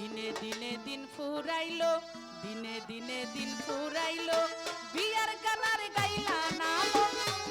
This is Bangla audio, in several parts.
দিনে দিনে দিন ফুরাইলো, দিনে দিনে দিন ফুরাইলো। বিয়ার গানার গাইলা না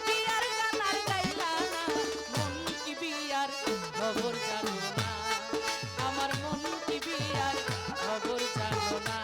বিয়ার গানার গাইলা না মন কি বিয়ার খবর জানো না, আমার মন কি বিয়ার খবর জানো না।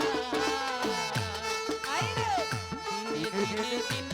দিনে দিনে দিন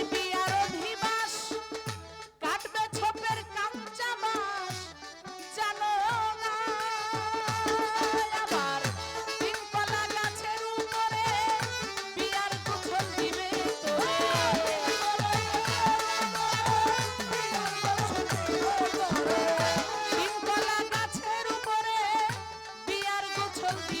বিয়ার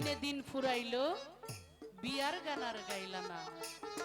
দিনে দিনে ফুরাইলো, বিয়ার গানার গাইলা না।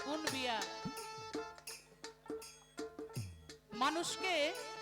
কোন বিয়া? মানুষকে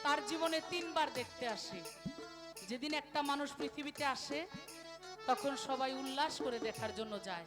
তার জীবনে তিনবার দেখতে আসে। যেদিন একটা মানুষ পৃথিবীতে আসে, তখন সবাই উল্লাস করে দেখার জন্য যায়।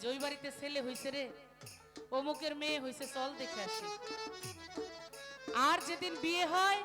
যে ওই বাড়িতে ছেলে হইছে রে, অমুকের মেয়ে হইছে, চল দেখে আসি। আর যেদিন বিয়ে হয়,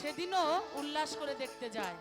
সেদিনও উল্লাস করে দেখতে যায়।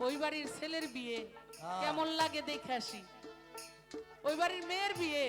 ওই বাড়ির ছেলের বিয়ে কেমন লাগে দেখে আসি। ওই বাড়ির মেয়ের বিয়ে,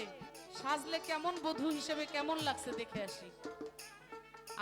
সাজলে কেমন বধূ হিসেবে কেমন লাগছে দেখে আসি।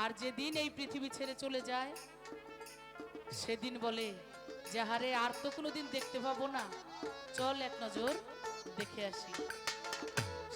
আর যেদিন এই পৃথিবী ছেড়ে চলে যায়, সেদিন বলে যে হারে আর তো কোনোদিন দেখতে পাবো না, চল এক নজর দেখে আসি।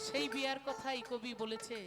সেই বিয়ার কথাই কবি বলেছে,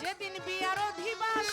যেদিন বিয়ার অধিবাস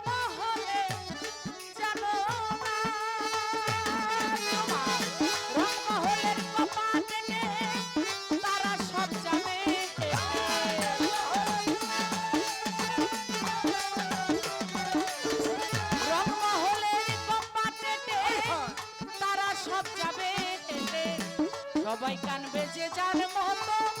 সবাই কানবে যে যার মতো।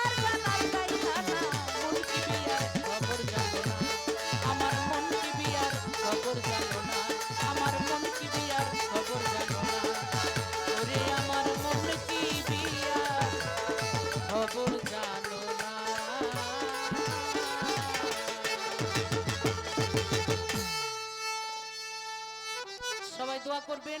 করবেন,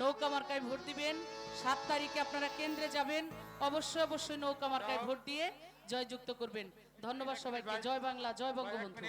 নৌকা মার্কায় ভোট দিবেন, সাত তারিখে আপনারা কেন্দ্রে যাবেন, অবশ্যই অবশ্যই নৌকা মার্কায় ভোট দিয়ে জয়যুক্ত করবেন। ধন্যবাদ সবাইকে, জয় বাংলা, জয় বঙ্গবন্ধু।